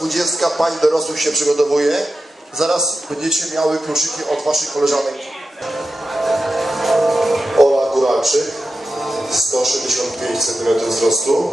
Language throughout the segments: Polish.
20 pań dorosłych się przygotowuje. Zaraz będziecie miały kluczyki od waszych koleżanek. Ola Góralczyk, 165 cm wzrostu.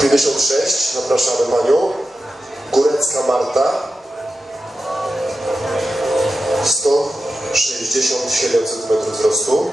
Pięćdziesiąt sześć, zapraszamy Maniu. Górecka Marta, 167 cm wzrostu.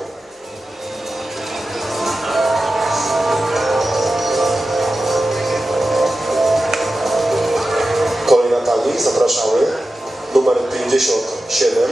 Kolejna Tani, zapraszamy. Numer 57.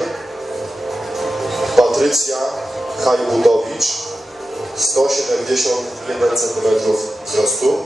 Patrycja Hajbudowicz, 171 cm wzrostu.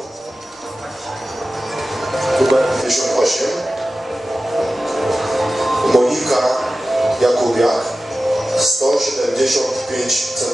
Numer 58. Monika Jakubiak 175 cm wzrostu.